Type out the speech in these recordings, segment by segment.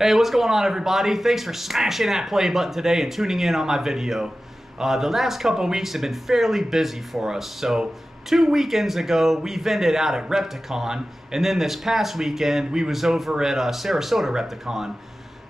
Hey, what's going on everybody? Thanks for smashing that play button today and tuning in on my video. Uh, the last couple weeks have been fairly busy for us. So two weekends ago, we vended out at Repticon. And then this past weekend, we was over at uh, Sarasota Repticon.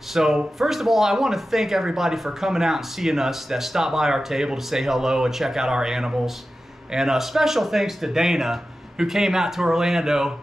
So first of all, I want to thank everybody for coming out and seeing us that stopped by our table to say hello and check out our animals. And a uh, special thanks to Dana, who came out to Orlando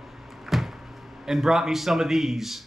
and brought me some of these.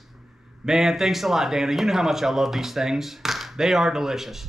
Man, thanks a lot, Dana. You know how much I love these things. They are delicious.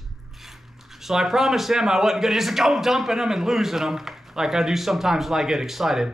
So I promised him I wasn't going to just go dumping them and losing them like I do sometimes when I get excited.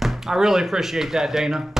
But I really appreciate that, Dana.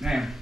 Man,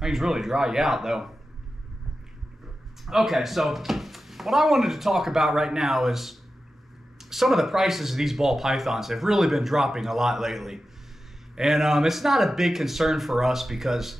things really dry you out, though. Okay, so what I wanted to talk about right now is some of the prices of these ball pythons have really been dropping a lot lately. And um, it's not a big concern for us because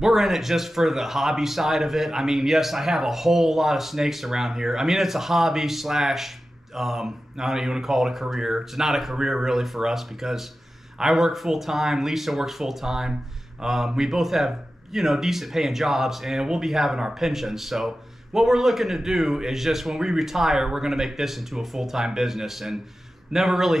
we're in it just for the hobby side of it. I mean, yes, I have a whole lot of snakes around here. I mean, it's a hobby slash, um, I don't even want to call it a career. It's not a career really for us because I work full time, Lisa works full time. Um, we both have, you know, decent paying jobs and we'll be having our pensions. So what we're looking to do is just when we retire, we're going to make this into a full time business. And never really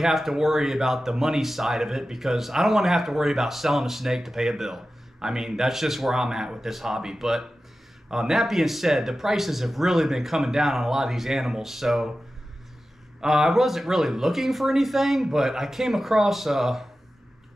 have to worry about the money side of it because I don't want to have to worry about selling a snake to pay a bill. I mean, that's just where I'm at with this hobby. But um, that being said, the prices have really been coming down on a lot of these animals. So uh, I wasn't really looking for anything, but I came across uh,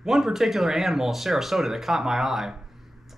one particular animal in Sarasota that caught my eye.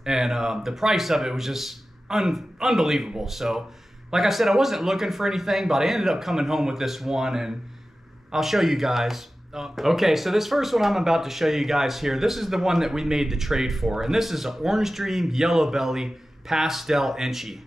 And uh, the price of it was just un unbelievable. So, like I said, I wasn't looking for anything, but I ended up coming home with this one. And I'll show you guys. Uh, okay, so this first one I'm about to show you guys here, this is the one that we made the trade for. And this is an Orange Dream Yellow Belly Pastel Enchi.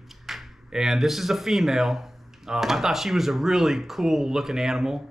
And this is a female. Um, I thought she was a really cool looking animal.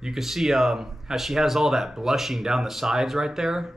You can see um, how she has all that blushing down the sides right there.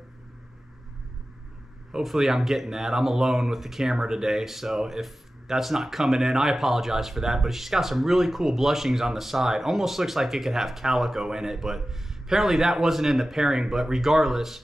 Hopefully I'm getting that. I'm alone with the camera today, so if that's not coming in. I apologize for that, but she's got some really cool blushings on the side. Almost looks like it could have calico in it, but apparently that wasn't in the pairing, but regardless,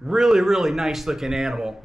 really, really nice looking animal.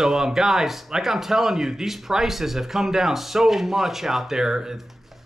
So um, guys, like I'm telling you, these prices have come down so much out there.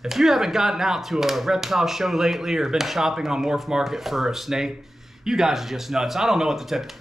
If you haven't gotten out to a reptile show lately or been shopping on Morph Market for a snake, you guys are just nuts. I don't know what to tip.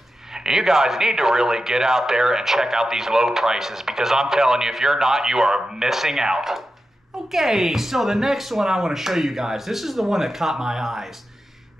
You guys need to really get out there and check out these low prices because I'm telling you, if you're not, you are missing out. Okay, so the next one I want to show you guys, this is the one that caught my eyes.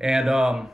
And um,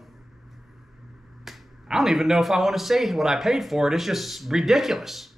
I don't even know if I want to say what I paid for it. It's just ridiculous.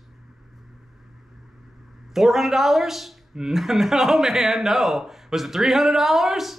$400? no, man, no. Was it $300?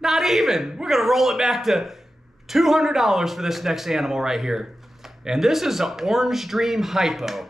Not even. We're going to roll it back to $200 for this next animal right here. And this is an Orange Dream Hypo.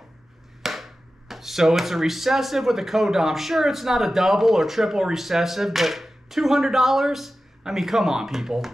So it's a recessive with a codom. Sure, it's not a double or triple recessive, but $200? I mean, come on, people.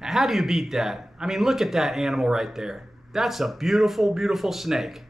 How do you beat that? I mean, look at that animal right there. That's a beautiful, beautiful snake.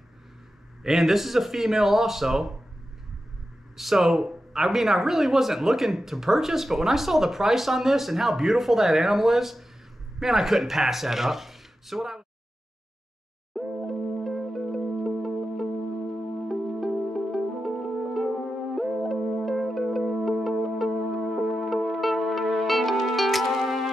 And this is a female also. So, I mean, I really wasn't looking to purchase, but when I saw the price on this and how beautiful that animal is, man, I couldn't pass that up. So what I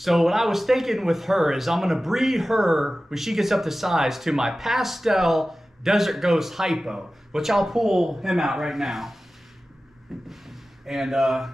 So what I was thinking with her is I'm gonna breed her when she gets up to size to my pastel Desert Ghost Hypo, which I'll pull him out right now. And uh,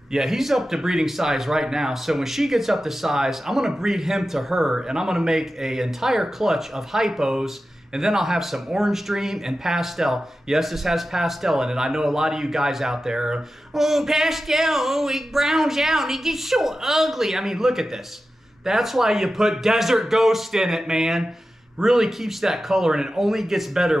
yeah, he's up to breeding size right now. So when she gets up to size, I'm gonna breed him to her and I'm gonna make a entire clutch of hypos and then I'll have some Orange Dream and Pastel. Yes, this has Pastel in it. I know a lot of you guys out there, oh, Pastel, oh, it browns out and it gets so ugly. I mean, look at this. That's why you put Desert Ghost in it, man. Really keeps that color and it only gets better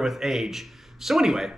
with age. So anyway,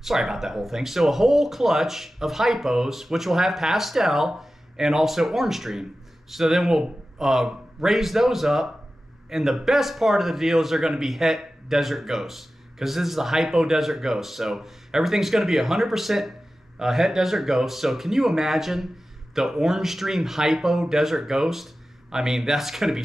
sorry about that whole thing. So a whole clutch of hypos, which will have Pastel and also Orange Dream. So then we'll uh, raise those up. And the best part of the deal is they're going to be Het Desert Ghosts because this is the Hypo Desert Ghost. So everything's going to be 100% uh, Het Desert Ghost. So can you imagine the Orange Dream Hypo Desert Ghost? I mean, that's going to be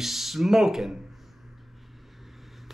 smoking.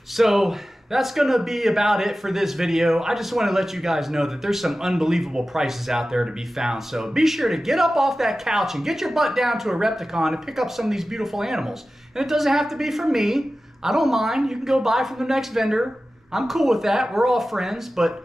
So that's going to be about it for this video. I just want to let you guys know that there's some unbelievable prices out there to be found. So be sure to get up off that couch and get your butt down to a Repticon and pick up some of these beautiful animals. And it doesn't have to be from me. I don't mind. You can go buy from the next vendor. I'm cool with that. We're all friends, but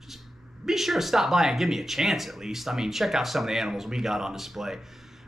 just be sure to stop by and give me a chance at least. I mean, check out some of the animals we got on display.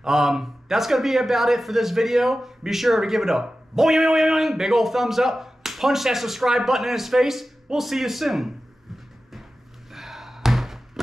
Um, that's going to be about it for this video. Be sure to give it a boing, boing, boing, big old thumbs up punch that subscribe button in his face. We'll see you soon.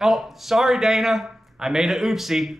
oh, sorry, Dana. I made an oopsie.